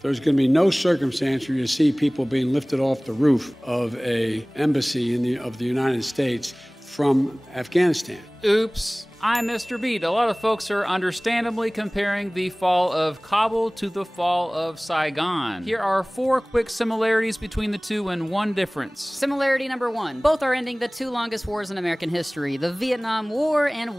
There's going to be no circumstance where you see people being lifted off the roof of a embassy in the, of the United States from Afghanistan. Oops. I'm Mr. Beat. A lot of folks are understandably comparing the fall of Kabul to the fall of Saigon. Here are four quick similarities between the two and one difference. Similarity number one both are ending the two longest wars in American history the Vietnam War and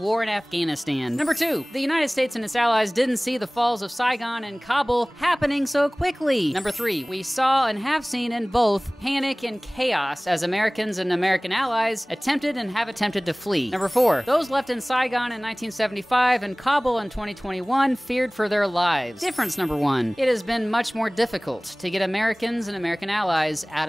War in Afghanistan. Number two, the United States and its allies didn't see the falls of Saigon and Kabul happening so quickly. Number three, we saw and have seen in both panic and chaos as Americans and American allies attempted and have attempted to flee. Number four, those left in Saigon Saigon in 1975 and Kabul in 2021 feared for their lives. Difference number one it has been much more difficult to get Americans and American allies out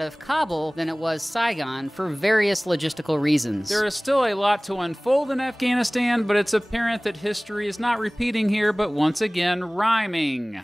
of Kabul than it was Saigon for various logistical reasons. There is still a lot to unfold in Afghanistan, but it's apparent that history is not repeating here, but once again rhyming.